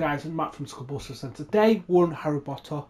guys, Matt from Skullbuster Centre. Day one Harry Potter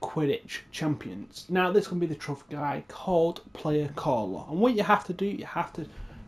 Quidditch Champions. Now, this to be the trophy guy called Playcaller. And what you have to do, you have to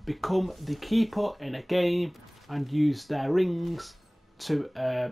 become the keeper in a game and use their rings to uh,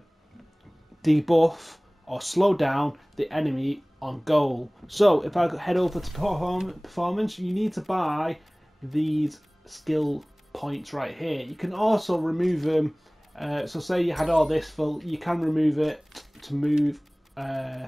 debuff or slow down the enemy on goal. So, if I head over to perform- performance, you need to buy these skill points right here. You can also remove them. Uh, so, say you had all this full, you can remove it to move uh,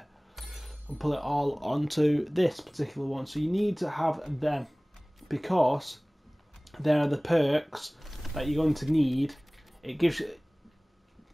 and pull it all onto this particular one. So, you need to have them because there are the perks that you're going to need. It gives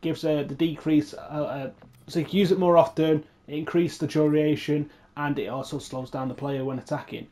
gives uh, the decrease, uh, uh, so you can use it more often. It increases the duration, and it also slows down the player when attacking.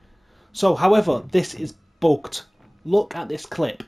So, however, this is bugged. Look at this clip.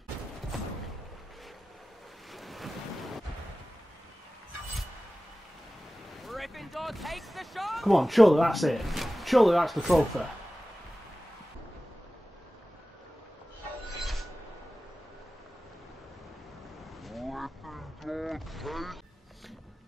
Gryffindor takes the shot. Come on, surely that's it. Surely that's the trophy.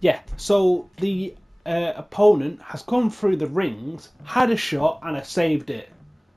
Yeah, so the uh, opponent has gone through the rings, had a shot, and has saved it.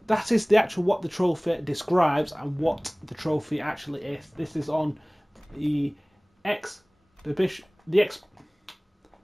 That is the actual what the trophy describes and what the trophy actually is. This is on the X, the bishop, the X.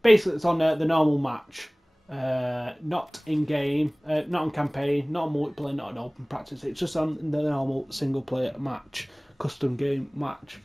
Basically, it's on uh, the normal match, uh, not in game, uh, not on campaign, not on multiplayer, not on open practice. It's just on the normal single player match, custom game match.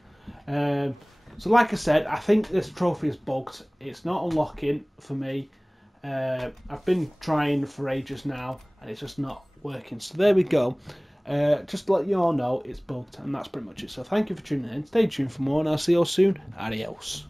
Um, so, like I said, I think this trophy is bugged. It's not unlocking for me. Uh, I've been trying for ages now, and it's just not working. So there we go. Uh, just to let you all know, it's bugged, and that's pretty much it. So thank you for tuning in. Stay tuned for more, and I'll see you all soon. Adios.